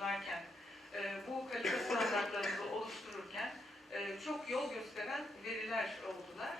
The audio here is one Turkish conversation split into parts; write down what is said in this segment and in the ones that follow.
varken, e, bu kalite standartlarımızı oluştururken e, çok yol gösteren veriler oldular.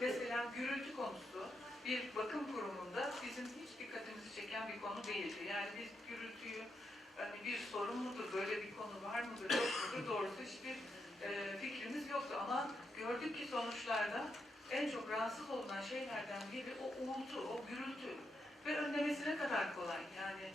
Mesela gürültü konusu bir bakım kurumunda bizim hiç dikkatimizi çeken bir konu değildi. Yani biz gürültüyü hani bir sorun mudur, böyle bir konu var mıdır, yok mudur doğrusu hiçbir e, fikrimiz yoktu. Ama gördük ki sonuçlarda en çok rahatsız olunan şeylerden biri o uğultu, o gürültü ve önlemesi ne kadar kolay. Yani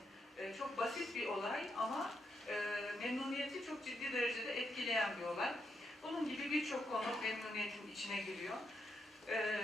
çok basit bir olay ama e, memnuniyeti çok ciddi derecede etkileyen bir olay. Bunun gibi birçok konu memnuniyetin içine giriyor. E,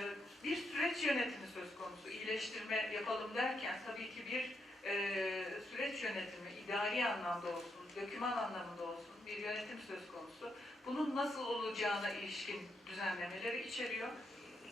bir süreç yönetimi söz konusu. İyileştirme yapalım derken tabii ki bir e, süreç yönetimi, idari anlamda olsun, döküman anlamında olsun bir yönetim söz konusu. Bunun nasıl olacağına ilişkin düzenlemeleri içeriyor.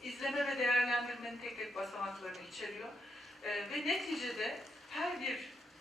İzleme ve değerlendirmenin tek tek basamaklarını içeriyor. E, ve neticede her bir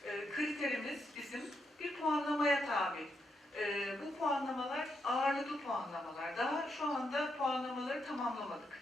e, kriterimiz bizim bir puanlamaya tabi. E, bu puanlamalar ağırlıklı puanlamalar. Daha şu anda puanlamaları tamamlamadık.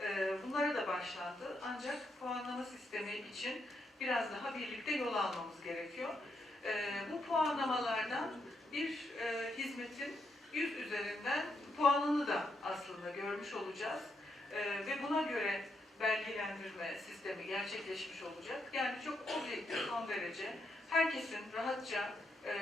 E, bunlara da başlandı. Ancak puanlama sistemi için biraz daha birlikte yol almamız gerekiyor. E, bu puanlamalardan bir e, hizmetin 100 üzerinden puanını da aslında görmüş olacağız. E, ve buna göre belgelendirme sistemi gerçekleşmiş olacak. Yani çok objektif son derece herkesin rahatça e,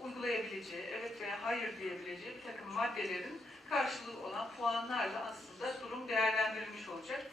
uygulayabileceği, evet veya hayır diyebileceği bir takım maddelerin karşılığı olan puanlarla aslında durum değerlendirilmiş olacak.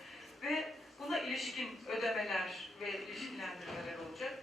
Ve buna ilişkin ödemeler ve ilişkilendirmeler olacak.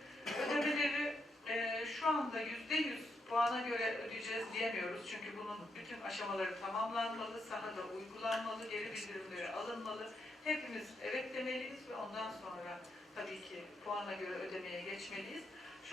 Ödemeleri e, şu anda yüzde yüz puana göre ödeyeceğiz diyemiyoruz. Çünkü bunun bütün aşamaları tamamlanmalı, sahada uygulanmalı, geri bildirimleri alınmalı. Hepimiz evet demeliyiz ve ondan sonra tabii ki puana göre ödemeye geçmeliyiz.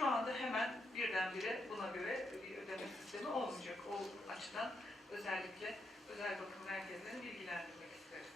Şu anda hemen birdenbire buna göre bir ödeme sistemi olmayacak. O açıdan özellikle özel bakım merkezlerini bilgilendirmek isteriz.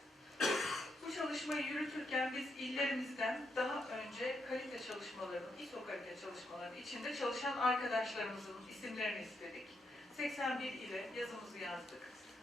Bu çalışmayı yürütürken biz illerimizden daha önce kalite çalışmalarının, ISO kalite çalışmalarının içinde çalışan arkadaşlarımızın isimlerini istedik. 81 ile yazımızı yazdık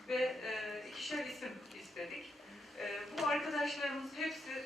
ve e, ikişer isim istedik. E, bu arkadaşlarımız hepsi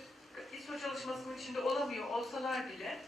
ISO çalışmasının içinde olamıyor olsalar bile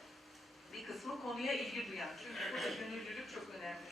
bir kısmı konuya ilgi duyan. Çünkü burada gönüllülük çok önemli.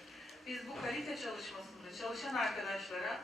Biz bu kalite çalışmasında çalışan arkadaşlara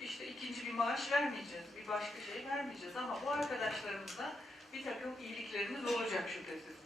işte ikinci bir maaş vermeyeceğiz, bir başka şey vermeyeceğiz ama bu arkadaşlarımıza bir takım iyiliklerimiz olacak şüphesiz.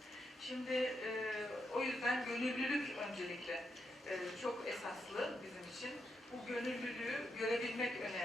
Şimdi e, o yüzden gönüllülük öncelikle e, çok esaslı bizim için. Bu gönüllülüğü görebilmek önemli.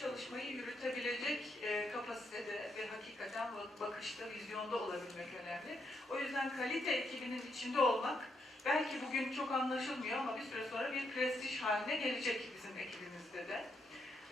Çalışmayı yürütebilecek e, kapasitede ve hakikaten bakışta, vizyonda olabilmek önemli. O yüzden kalite ekibinin içinde olmak belki bugün çok anlaşılmıyor ama bir süre sonra bir prestij haline gelecek bizim ekibimizde de.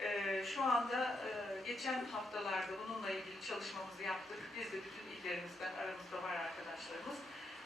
E, şu anda e, geçen haftalarda bununla ilgili çalışmamızı yaptık. Biz de bütün illerimizden aramızda var arkadaşlarımız.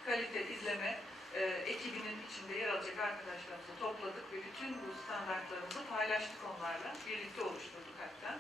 Kalite izleme e, ekibinin içinde yer alacak arkadaşlarımızı topladık ve bütün bu standartlarımızı paylaştık onlarla. Birlikte oluşturduk hatta.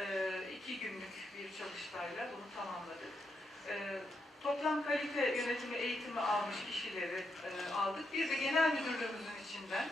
E, iki günlük bir çalıştayla bunu tamamladık. E, toplam kalite yönetimi eğitimi almış kişileri e, aldık. Bir de genel müdürlüğümüzün içinden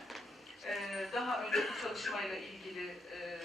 e, daha önce bu çalışmayla ilgili e,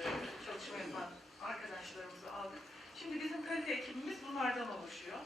çalışma yapan arkadaşlarımızı aldık. Şimdi bizim kalite ekibimiz bunlardan oluşuyor.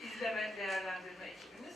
İzleme, değerlendirme ekibimiz.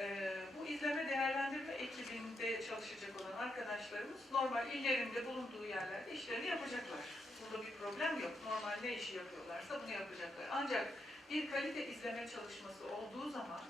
Ee, bu izleme değerlendirme ekibinde çalışacak olan arkadaşlarımız normal illerinde bulunduğu yerlerde işlerini yapacaklar. Burada bir problem yok. Normal ne işi yapıyorlarsa bunu yapacaklar. Ancak bir kalite izleme çalışması olduğu zaman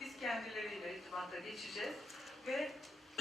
biz kendileriyle irtibata geçeceğiz ve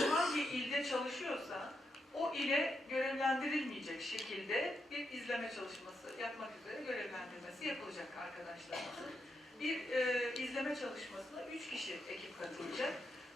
hangi ilde çalışıyorsa o ile görevlendirilmeyecek şekilde bir izleme çalışması yapmak üzere görevlendirmesi yapılacak arkadaşlarımızın. Bir e, izleme çalışmasına üç kişi ekip katılacak.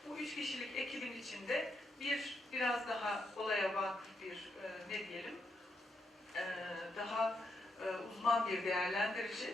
Bu üç kişilik ekibin içinde bir biraz daha olaya vakıf bir e, ne diyelim e, daha e, uzman bir değerlendirici.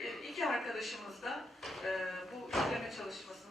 E, iki arkadaşımız da e, bu izleme çalışmasını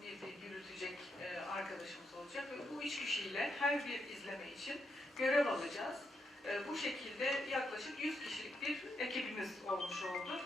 yürütecek e, arkadaşımız olacak ve bu üç kişiyle her bir izleme için görev alacağız. E, bu şekilde yaklaşık 100 kişilik bir ekibimiz olmuş oldu.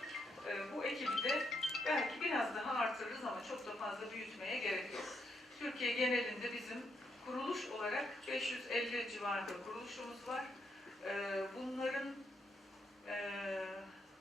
E, bu ekibi de belki biraz daha artırırız ama çok da fazla büyütmeye gerek yok. Türkiye genelinde bizim kuruluş olarak 550 civarında kuruluşumuz var. Ee, bunların e,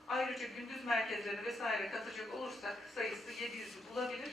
ayrıca gündüz merkezleri vesaire katacak olursak sayısı 700'ü bulabilir.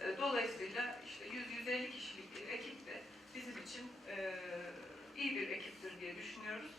E, Dolayısıyla işte 100-150 kişilik bir ekip de bizim için e, iyi bir ekiptir diye düşünüyoruz.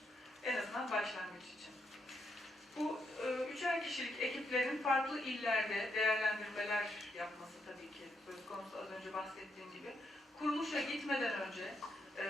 En azından başlangıç için. Bu e, üçer kişilik ekiplerin farklı illerde değerlendirmeler yapması tabii ki söz konusu az önce bahsettiğim gibi. Kuruluşa gitmeden önce, e,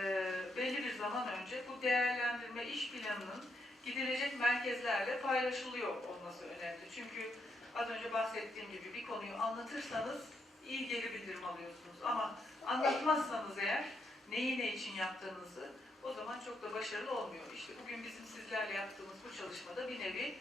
belli bir zaman önce bu değerlendirme iş planının gidilecek merkezlerle paylaşılıyor olması önemli. Çünkü az önce bahsettiğim gibi bir konuyu anlatırsanız iyi geri bildirim alıyorsunuz. Ama anlatmazsanız eğer neyi ne için yaptığınızı o zaman çok da başarılı olmuyor. İşte bugün bizim sizlerle yaptığımız çalışmada bir nevi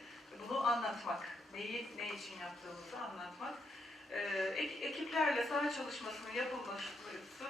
bunu anlatmak, neyi ne için yaptığımızı anlatmak. Ek- ekiplerle saha çalışmasının yapılması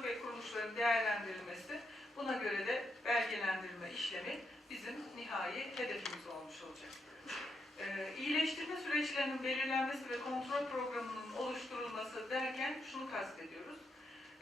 ve kuruluşların değerlendirilmesi buna göre de belgelendirme işlemi bizim nihai hedefimiz olmuş olacak. Ee, iyileştirme süreçlerinin belirlenmesi ve kontrol programının oluşturulması derken şunu kastediyoruz.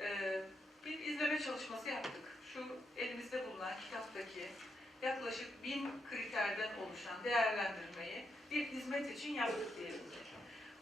Ee, bir izleme çalışması yaptık. Şu yaklaşık bin kriterden oluşan değerlendirmeyi bir hizmet için yaptık diyelim ki.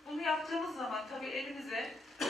Bunu yaptığımız zaman tabii elimize e,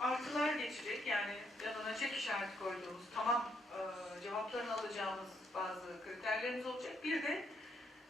artılar geçecek yani yanına çek işareti koyduğumuz tamam e, cevaplarını alacağımız bazı kriterlerimiz olacak. Bir de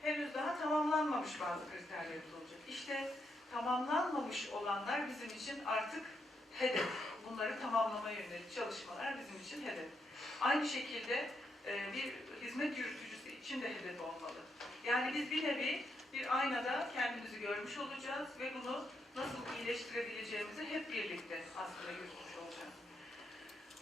henüz daha tamamlanmamış bazı kriterlerimiz olacak. İşte tamamlanmamış olanlar bizim için artık hedef. Bunları tamamlamaya yönelik çalışmalar bizim için hedef. Aynı şekilde e, bir hizmet yürütücüsü için de hedef olmalı. Yani biz bir nevi bir aynada kendimizi görmüş olacağız ve bunu nasıl iyileştirebileceğimizi hep birlikte aslında yürütmüş olacağız.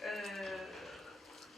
Ee,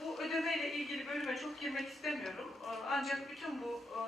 bu ödemeyle ilgili bölüme çok girmek istemiyorum. Ee, Ancak bütün bu e,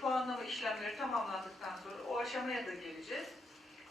puanlama işlemleri tamamlandıktan sonra o aşamaya da geleceğiz.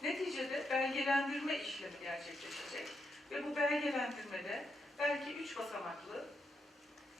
Neticede belgelendirme işlemi gerçekleşecek. Ve bu belgelendirmede belki üç basamaklı,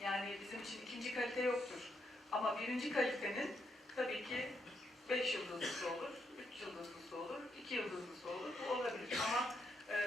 yani bizim için ikinci kalite yoktur. Ama birinci kalitenin tabii ki beş yıldızlısı olur, üç yıldızlısı olur, iki yıldızlısı olur. Bu olabilir. Ama e,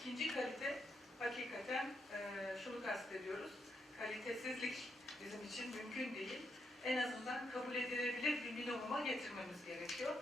ikinci kalite hakikaten e, şunu kastediyoruz. Kalitesizlik bizim için mümkün değil. En azından kabul edilebilir bir minimuma getirmemiz gerekiyor.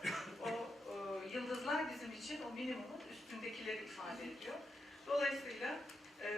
O e, yıldızlar bizim için o minimumun üstündekileri ifade ediyor. Dolayısıyla e,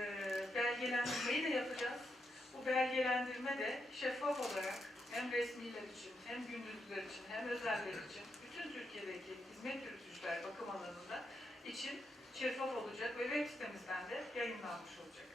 belgelendirmeyi de yapacağız. Bu belgelendirme de şeffaf olarak hem resmiler için, hem gündüzler için, hem özeller için, bütün Türkiye'deki hizmet yürütücüler bakım alanında için şeffaf olacak ve web sitemizden de yayınlanmış olacak.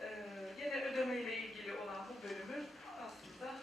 Ee, yine ödeme ile ilgili olan bu bölümü aslında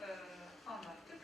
e, anlattık.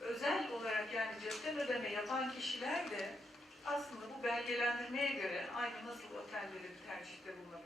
Özel olarak yani cepten ödeme yapan kişiler de aslında bu belgelendirmeye göre aynı nasıl otelleri bir tercihte bulunabiliyoruz,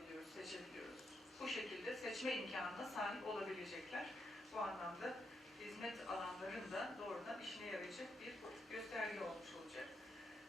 seçebiliyoruz. Bu şekilde seçme imkanına sahip olabilecekler. Bu anlamda hizmet alanlarında doğrudan işine yarayacak bir gösterge olmuş olacak.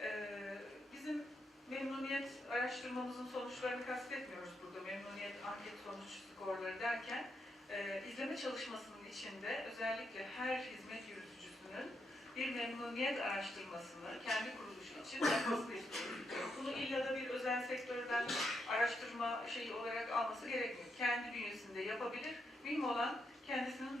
Ee, bizim memnuniyet araştırmamızın sonuçlarını kastetmiyoruz burada. Memnuniyet anket sonuç skorları derken e, izleme çalışmasının içinde özellikle her hizmet yürütücüsünün bir memnuniyet araştırmasını kendi kuruluşu için yapmasını istiyoruz. Bunu illa da bir özel sektörden araştırma şeyi olarak alması gerekmiyor. Kendi bünyesinde yapabilir. Mühim olan kendisinin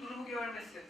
durumu görmesi.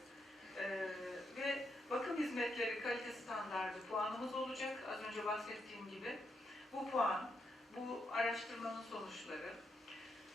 Ee, ve bakım hizmetleri kalite standardı puanımız olacak. Az önce bahsettiğim gibi. Bu puan, bu araştırmanın sonuçları,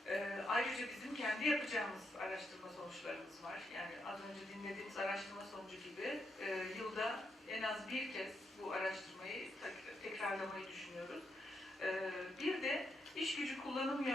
ee, ayrıca bizim kendi yapacağımız araştırma sonuçlarımız var. Yani az önce dinlediğimiz araştırma sonucu gibi e, yılda en az bir kez bu araştırmayı tek- tekrarlamayı düşünüyoruz. Ee, bir de iş gücü kullanım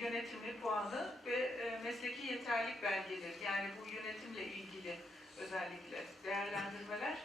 yönetimi puanı ve e, mesleki yeterlik belgeleri yani bu yönetimle ilgili özellikle değerlendirmeler.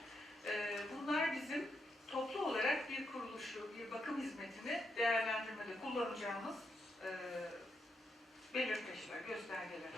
Ee, bunlar bizim toplu olarak bir kuruluşu, bir bakım hizmetini değerlendirmede kullanacağımız e, belirteçler, göstergeler.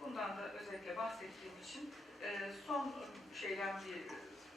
Bundan da özellikle bahsettiğim için e, son şeyden bir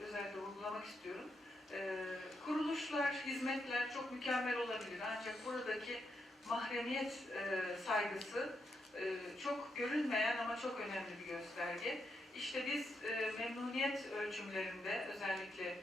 özellikle vurgulamak istiyorum. E, kuruluşlar, hizmetler çok mükemmel olabilir ancak buradaki mahremiyet e, saygısı e, çok görünmeyen ama çok önemli bir gösterge. İşte biz e, memnuniyet ölçümlerinde özellikle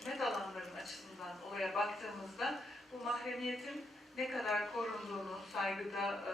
hizmet alanlarının açısından olaya baktığımızda bu mahremiyetin ne kadar korunduğunu, saygıda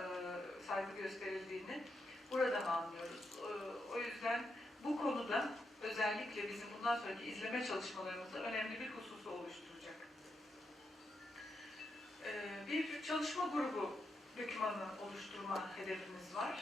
saygı gösterildiğini buradan anlıyoruz. O yüzden bu konuda özellikle bizim bundan sonraki izleme çalışmalarımızda önemli bir hususu oluşturacak. Ee, bir çalışma grubu dokümanı oluşturma hedefimiz var.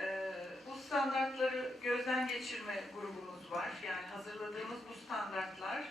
Ee, bu standartları gözden geçirme grubumuz var. Yani hazırladığımız bu standartlar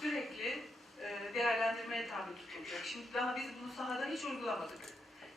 sürekli e, değerlendirmeye tabi tutulacak. Şimdi daha biz bunu sahada hiç uygulamadık.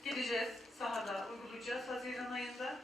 Gideceğiz, sahada uygulayacağız Haziran ayında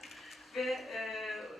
ve e,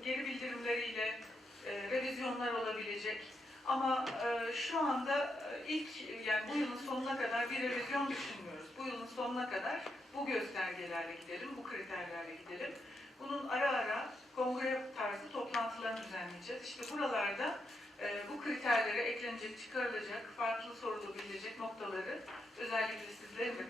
geri bildirimleriyle e, revizyonlar olabilecek. Ama e, şu anda e, ilk yani bu yılın sonuna kadar bir revizyon düşünmüyoruz. Bu yılın sonuna kadar bu göstergelerle gidelim, bu kriterlerle gidelim. Bunun ara ara kongre tarzı toplantılarını düzenleyeceğiz. İşte buralarda e, bu kriterlere eklenecek, çıkarılacak, farklı sorulabilecek noktaları özellikle sizlerin de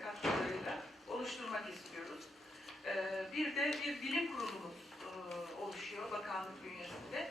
katkılarıyla oluşturmak istiyoruz. E, bir de bir bilim kurulumuz e, oluşuyor bakanlık bünyesinde.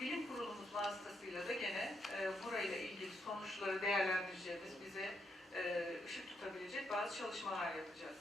Bilim kurulumuz vasıtasıyla da gene e, burayla ilgili sonuçları değerlendireceğimiz, bize e, ışık tutabilecek bazı çalışmalar yapacağız.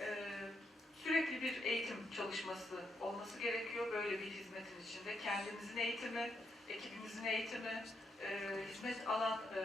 E, sürekli bir eğitim çalışması olması gerekiyor böyle bir hizmetin içinde. Kendimizin eğitimi, ekibimizin eğitimi, e, hizmet alan, e,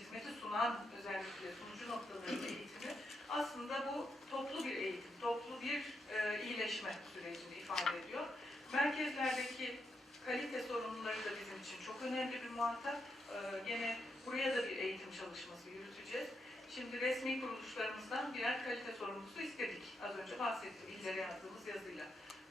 hizmeti sunan özellikle sunucu noktalarının eğitimi aslında bu toplu bir eğitim, toplu bir e, iyileşme sürecini ifade ediyor. Merkezlerdeki kalite sorunları da bizim için çok önemli bir muhatap. E, gene buraya da bir eğitim çalışması yürüteceğiz. Şimdi resmi kuruluşlarımızdan birer kalite sorumlusu istedik. Az önce bahsettim illere yazdığımız yazıyla.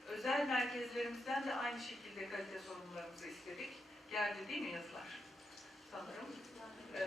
Özel merkezlerimizden de aynı şekilde kalite sorumlularımızı istedik. Geldi değil mi yazılar? Sanırım. Ee,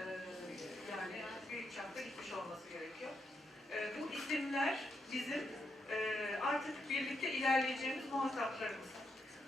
yani büyük çapta gitmiş olması gerekiyor. Ee, bu isimler bizim e, artık birlikte ilerleyeceğimiz muhataplarımız.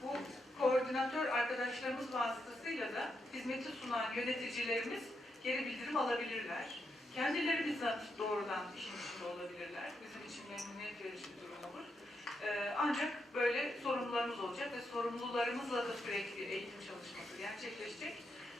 Bu koordinatör arkadaşlarımız vasıtasıyla da hizmeti sunan yöneticilerimiz geri bildirim alabilirler. Kendileri bizzat doğrudan işin içinde olabilirler. Bizim için memnuniyet verici bir durum olur. Ee, ancak böyle sorumlularımız olacak ve sorumlularımızla da sürekli eğitim çalışması gerçekleşecek.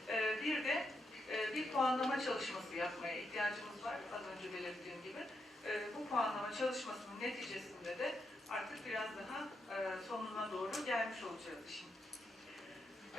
Ee, bir de e, bir puanlama çalışması yapmaya ihtiyacımız var. Az önce belirttiğim gibi. Ee, bu puanlama çalışmasının neticesinde de artık biraz daha e, sonuna doğru gelmiş olacağız işin.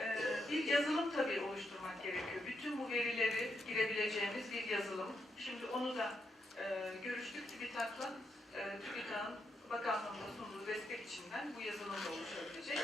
Ee, bir yazılım tabii oluşturmak gerekiyor. Bütün bu verileri girebileceğimiz bir yazılım. Şimdi onu da e, görüştük TÜBİTAK'la. E, TÜBİTAK'ın bakanlığımıza sunduğu destek içinden bu yazılım da oluşabilecek.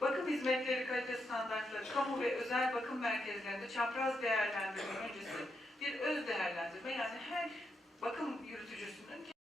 Bakım hizmetleri kalite standartları, kamu ve özel bakım merkezlerinde çapraz değerlendirme öncesi bir öz değerlendirme yani her bakım yürütücüsünün